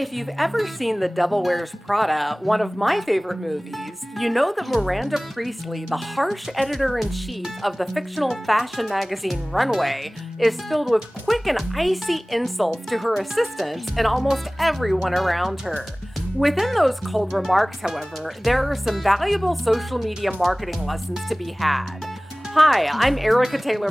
If you've ever seen The Devil Wears Prada, one of my favorite movies, you know that Miranda Priestly, the harsh editor in chief of the fictional fashion magazine Runway, is filled with quick and icy insults to her assistants and almost everyone around her. Within those cold remarks, however, there are some valuable social media marketing lessons to be had. Hi, I'm Erica Taylor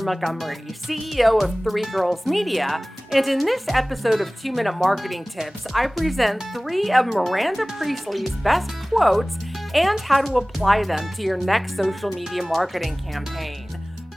Montgomery, CEO of Three Girls Media, and in this episode of Two Minute Marketing Tips, I present three of Miranda Priestly's best quotes and how to apply them to your next social media marketing campaign.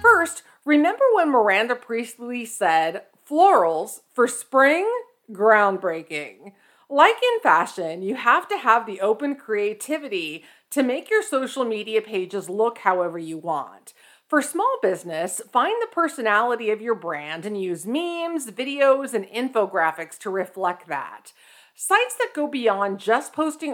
First, remember when Miranda Priestly said, Florals for spring? Groundbreaking. Like in fashion, you have to have the open creativity to make your social media pages look however you want. For small business, find the personality of your brand and use memes, videos, and infographics to reflect that. Sites that go beyond just posting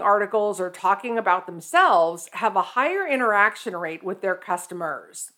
articles or talking about themselves have a higher interaction rate with their customers.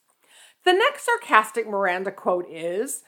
The next sarcastic Miranda quote is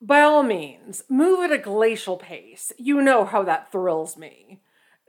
By all means, move at a glacial pace. You know how that thrills me.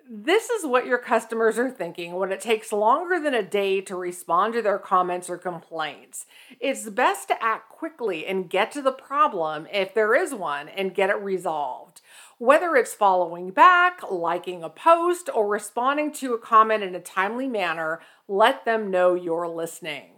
This is what your customers are thinking when it takes longer than a day to respond to their comments or complaints. It's best to act quickly and get to the problem if there is one and get it resolved. Whether it's following back, liking a post, or responding to a comment in a timely manner, let them know you're listening.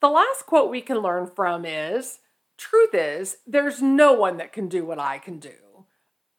The last quote we can learn from is Truth is, there's no one that can do what I can do.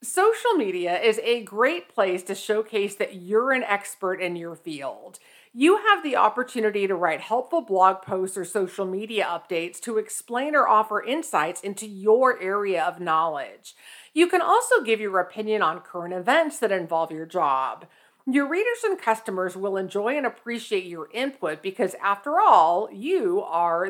Social media is a great place to showcase that you're an expert in your field. You have the opportunity to write helpful blog posts or social media updates to explain or offer insights into your area of knowledge. You can also give your opinion on current events that involve your job. Your readers and customers will enjoy and appreciate your input because, after all, you are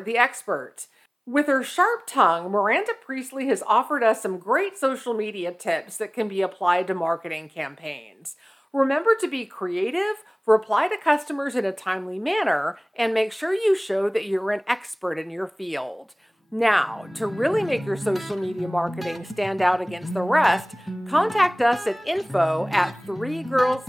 the expert. With her sharp tongue, Miranda Priestly has offered us some great social media tips that can be applied to marketing campaigns. Remember to be creative, reply to customers in a timely manner, and make sure you show that you're an expert in your field. Now, to really make your social media marketing stand out against the rest, contact us at info at Three Girls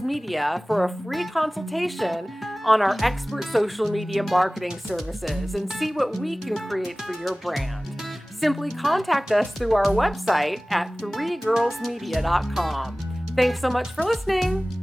Media for a free consultation on our expert social media marketing services and see what we can create for your brand. Simply contact us through our website at threegirlsmedia.com. Thanks so much for listening.